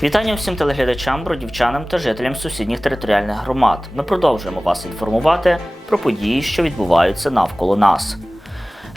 Вітання всім телеглядачам, бродівчанам та жителям сусідніх територіальних громад. Ми продовжуємо вас інформувати про події, що відбуваються навколо нас.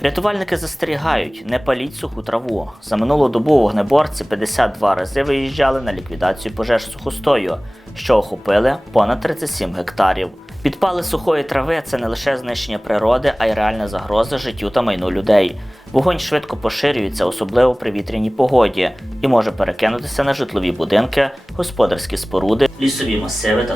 Рятувальники застерігають, не паліть суху траву. За минулу добу вогнеборці 52 рази виїжджали на ліквідацію пожеж сухостою, що охопили понад 37 гектарів. Підпали сухої трави це не лише знищення природи, а й реальна загроза життю та майну людей. Вогонь швидко поширюється, особливо при вітряній погоді, і може перекинутися на житлові будинки, господарські споруди, лісові масиви та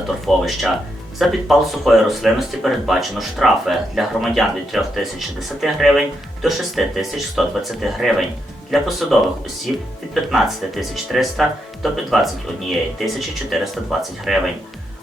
торфовища. За підпал сухої рослинності передбачено штрафи для громадян від 3060 гривень до 6120 гривень, для посадових осіб від 15300 до 21420 гривень.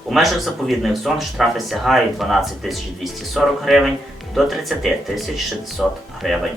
У межах заповідних зон штрафи сягають 12 240 гривень до 30 600 гривень.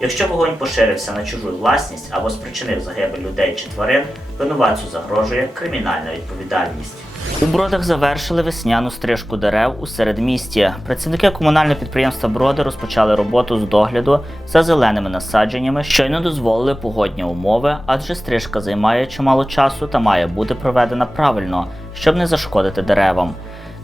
Якщо вогонь поширився на чужу власність або спричинив загибель людей чи тварин, винуватцю загрожує кримінальна відповідальність. У бродах завершили весняну стрижку дерев у середмісті. Працівники комунального підприємства Броди розпочали роботу з догляду за зеленими насадженнями, щойно дозволили погодні умови, адже стрижка займає чимало часу та має бути проведена правильно, щоб не зашкодити деревам.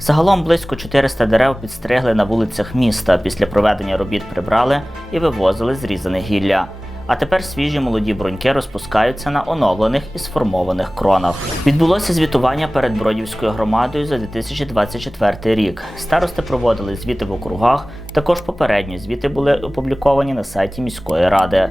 Загалом близько 400 дерев підстригли на вулицях міста. Після проведення робіт прибрали і вивозили зрізане гілля. А тепер свіжі молоді бруньки розпускаються на оновлених і сформованих кронах. Відбулося звітування перед Бродівською громадою за 2024 рік. Старости проводили звіти в округах. Також попередні звіти були опубліковані на сайті міської ради.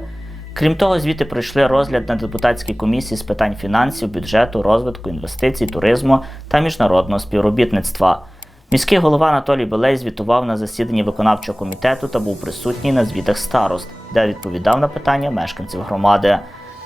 Крім того, звіти пройшли розгляд на депутатській комісії з питань фінансів, бюджету, розвитку, інвестицій, туризму та міжнародного співробітництва. Міський голова Анатолій Белей звітував на засіданні виконавчого комітету та був присутній на звітах старост, де відповідав на питання мешканців громади.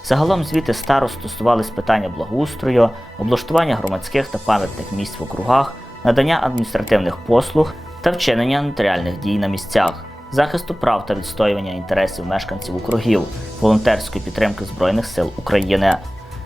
Загалом звіти старост стосувались питання благоустрою, облаштування громадських та пам'ятних місць в округах, надання адміністративних послуг та вчинення нотаріальних дій на місцях захисту прав та відстоювання інтересів мешканців округів, волонтерської підтримки Збройних сил України.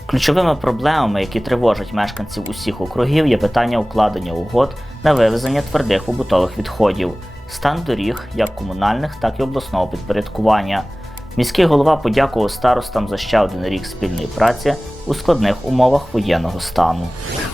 Ключовими проблемами, які тривожать мешканців усіх округів, є питання укладення угод на вивезення твердих побутових відходів, стан доріг як комунальних, так і обласного підпорядкування. Міський голова подякував старостам за ще один рік спільної праці у складних умовах воєнного стану.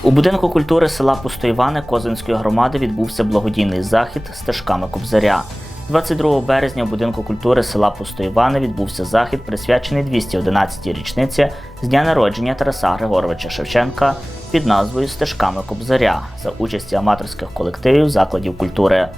У будинку культури села Пустоїване Козинської громади відбувся благодійний захід стежками Кобзаря. 22 березня в будинку культури села Пустоїване відбувся захід, присвячений 211-й річниці з дня народження Тараса Григоровича Шевченка під назвою Стежками Кобзаря за участі аматорських колективів закладів культури.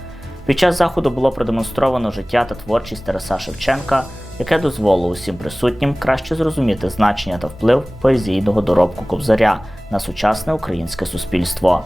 Під час заходу було продемонстровано життя та творчість Тараса Шевченка, яке дозволило усім присутнім краще зрозуміти значення та вплив поезійного доробку Кобзаря на сучасне українське суспільство.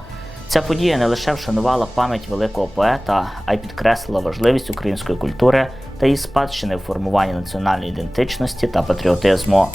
Ця подія не лише вшанувала пам'ять великого поета, а й підкреслила важливість української культури та її спадщини в формуванні національної ідентичності та патріотизму.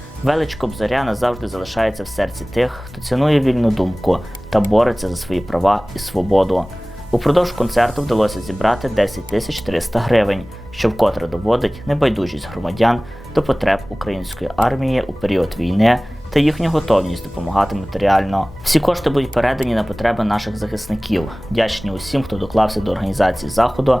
Велич Кобзаря назавжди залишається в серці тих, хто цінує вільну думку та бореться за свої права і свободу. Упродовж концерту вдалося зібрати 10 тисяч 300 гривень, що вкотре доводить небайдужість громадян до потреб української армії у період війни та їхню готовність допомагати матеріально. Всі кошти будуть передані на потреби наших захисників. Вдячні усім, хто доклався до організації заходу,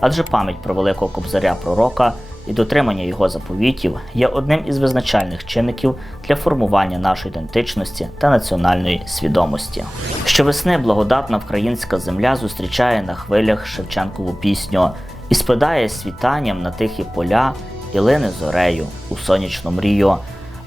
адже пам'ять про великого кобзаря пророка і дотримання його заповітів є одним із визначальних чинників для формування нашої ідентичності та національної свідомості. Щовесни благодатна українська земля зустрічає на хвилях Шевченкову пісню і спадає світанням на тихі поля і зорею у сонячну мрію.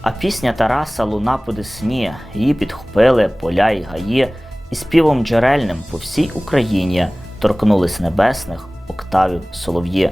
А пісня Тараса луна по десні, її підхопили поля і гаї, і співом джерельним по всій Україні торкнулись небесних октавів солов'ї.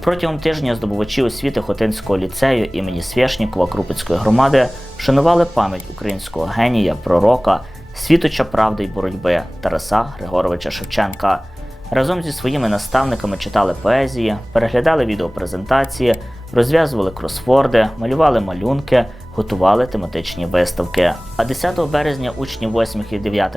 Протягом тижня здобувачі освіти Хотинського ліцею імені Свєшнікова Крупицької громади вшанували пам'ять українського генія, пророка, світоча правди й боротьби Тараса Григоровича Шевченка. Разом зі своїми наставниками читали поезії, переглядали відеопрезентації, розв'язували кросворди, малювали малюнки, готували тематичні виставки. А 10 березня учні 8 і 9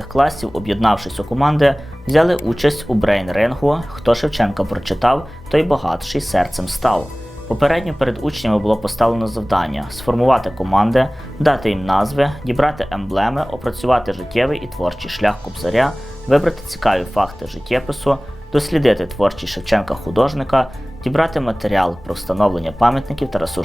класів, об'єднавшись у команди, взяли участь у брейн-рингу Хто Шевченка прочитав, той багатший серцем став. Попередньо перед учнями було поставлено завдання сформувати команди, дати їм назви, дібрати емблеми, опрацювати життєвий і творчий шлях кобзаря, вибрати цікаві факти життєпису, дослідити творчість Шевченка художника, дібрати матеріал про встановлення пам'ятників Тарасу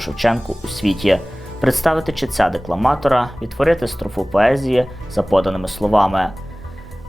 Шевченку у світі. Представити читця декламатора, відтворити строфу поезії за поданими словами.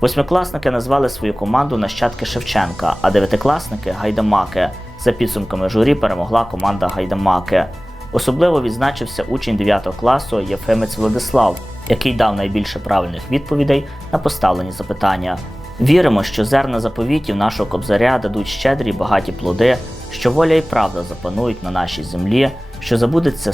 Восьмикласники назвали свою команду нащадки Шевченка, а дев'ятикласники Гайдамаки. За підсумками журі перемогла команда Гайдамаки. Особливо відзначився учень 9 класу Єфимець Владислав, який дав найбільше правильних відповідей на поставлені запитання. Віримо, що зерна заповітів нашого кобзаря дадуть щедрі багаті плоди, що воля і правда запанують на нашій землі, що забудеться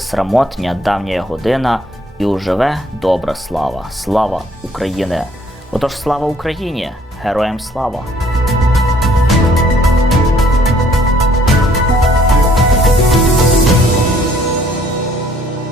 срамотня давня година, і уживе добра слава, слава України. Отож, слава Україні! Героям слава!